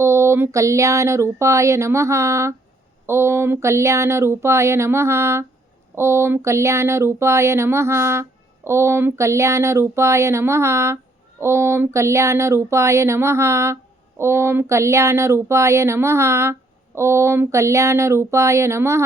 ॐ कल्याणरूपाय नमः ॐ कल्याणरूपाय नमः ॐ कल्याणरूपाय नमः ॐ कल्याणरूपाय नमः ॐ कल्याणरूपाय नमः ॐ कल्याणरूपाय नमः ॐ कल्याणरूपाय नमः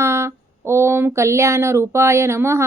ॐ कल्याणरूपाय नमः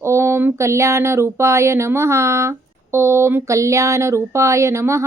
ॐ कल्याणरूपाय नमः ॐ कल्याणरूपाय नमः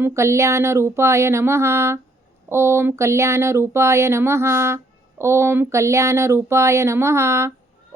ॐ कल्याणरूपाय नमः ॐ कल्याणरूपाय नमः ॐ कल्याणरूपाय नमः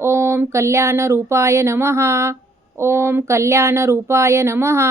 ॐ कल्याणरूपाय नमः ॐ कल्याणरूपाय नमः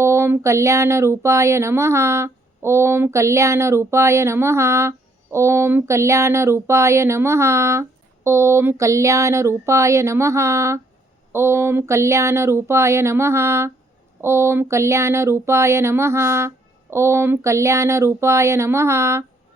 ॐ कल्याणरूपाय नमः ॐ कल्याणरूपाय नमः ॐ कल्याणरूपाय नमः ॐ कल्याणरूपाय नमः ॐ कल्याणरूपाय नमः ॐ कल्याणरूपाय नमः ॐ कल्याणरूपाय नमः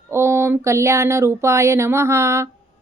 ॐ कल्याणरूपाय नमः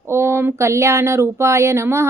ॐ कल्याणरूपाय नमः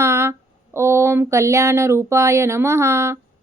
ॐ कल्याणरूपाय नमः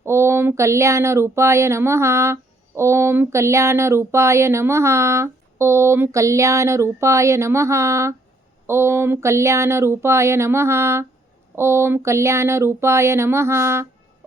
ॐ कल्याणरूपाय नमः ॐ कल्याणरूपाय नमः ॐ कल्याणरूपाय नमः ॐ कल्याणरूपाय नमः ॐ कल्याणरूपाय नमः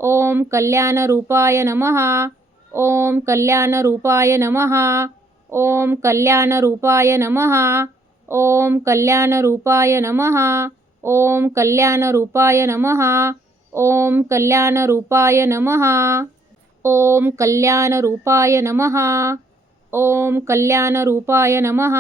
ॐ कल्याणरूपाय नमः ॐ कल्याणरूपाय नमः ॐ कल्याणरूपाय नमः ॐ कल्याणरूपाय नमः ॐ कल्याणरूपाय नमः ॐ कल्याणरूपाय नमः ॐ कल्याणरूपाय नमः ॐ कल्याणरूपाय नमः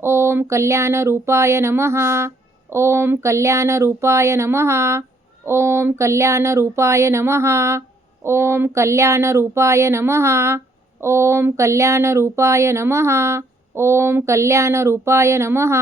ॐ कल्याणरूपाय नमः ॐ कल्याणरूपाय नमः ॐ कल्याणरूपाय नमः ॐ कल्याणरूपाय नमः ॐ कल्याणरूपाय नमः ॐ कल्याणरूपाय नमः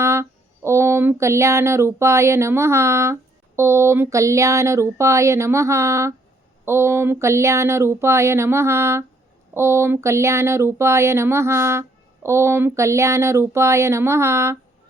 ॐ कल्याणरूपाय नमः ॐ कल्याणरूपाय नमः ॐ कल्याणरूपाय नमः ॐ कल्याणरूपाय नमः ॐ कल्याणरूपाय नमः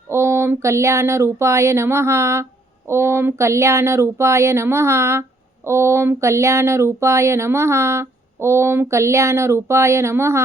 ॐ कल्याणरूपाय नमः ॐ कल्याणरूपाय नमः ॐ कल्याणरूपाय नमः ॐ कल्याणरूपाय नमः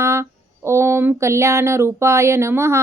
ॐ कल्याणरूपाय नमः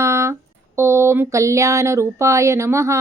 ॐ कल्याणरूपाय नमः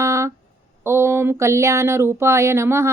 ॐ कल्याणरूपाय नमः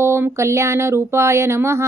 ॐ कल्याणरूपाय नमः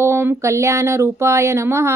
ॐ कल्याणरूपाय नमः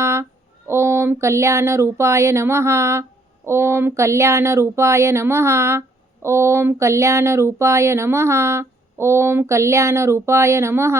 ॐ कल्याणरूपाय नमः ॐ कल्याणरूपाय नमः ॐ कल्याणरूपाय नमः ॐ कल्याणरूपाय नमः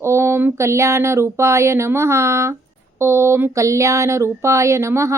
ॐ कल्याणरूपाय नमः ॐ कल्याणरूपाय नमः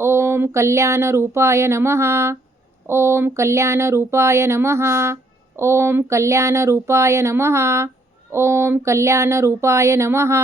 ॐ कल्याणरूपाय नमः ॐ कल्याणरूपाय नमः ॐ कल्याणरूपाय नमः ॐ कल्याणरूपाय नमः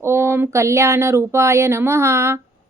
ॐ कल्याणरूपाय नमः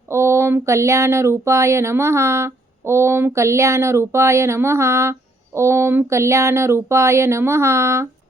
ॐ कल्याणरूपाय नमः ॐ कल्याणरूपाय नमः ॐ कल्याणरूपाय नमः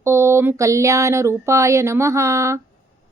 ॐ कल्याणरूपाय नमः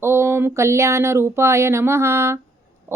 ॐ कल्याणरूपाय नमः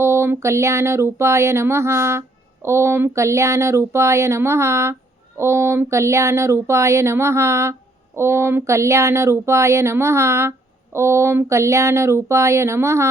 ॐ कल्याणरूपाय नमः ॐ कल्याणरूपाय नमः ॐ कल्याणरूपाय नमः ॐ कल्याणरूपाय नमः ॐ कल्याणरूपाय नमः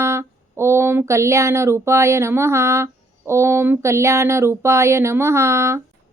ॐ कल्याणरूपाय नमः ॐ कल्याणरूपाय नमः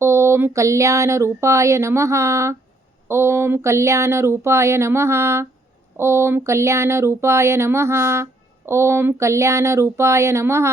ॐ कल्याणरूपाय नमः ॐ कल्याणरूपाय नमः ॐ कल्याणरूपाय नमः ॐ कल्याणरूपाय नमः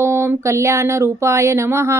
ॐ कल्याणरूपाय नमः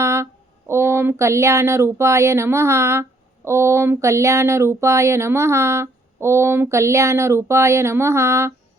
ॐ कल्याणरूपाय नमः ॐ कल्याणरूपाय नमः ॐ कल्याणरूपाय नमः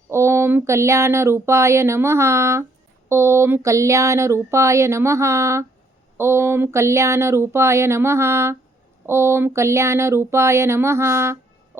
ॐ कल्याणरूपाय नमः ॐ कल्याणरूपाय नमः ॐ कल्याणरूपाय नमः ॐ कल्याणरूपाय नमः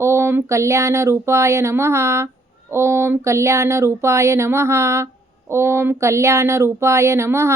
ॐ कल्याणरूपाय नमः ॐ कल्याणरूपाय नमः ॐ कल्याणरूपाय नमः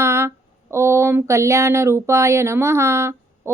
ॐ कल्याणरूपाय नमः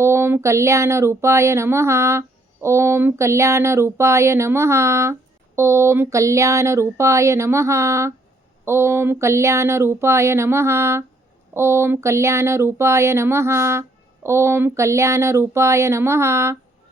ॐ कल्याणरूपाय नमः ॐ कल्याणरूपाय नमः ॐ कल्याणरूपाय नमः ॐ कल्याणरूपाय नमः। ॐ कल्याणरूपाय नमः। ॐ कल्याणरूपाय नमः।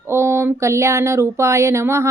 ॐ कल्याणरूपाय नमः।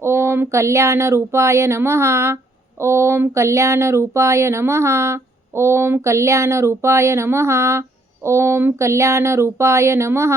ॐ कल्याणरूपाय नमः। ॐ कल्याणरूपाय नमः। ॐ कल्याणरूपाय नमः। ॐ कल्याणरूपाय नमः।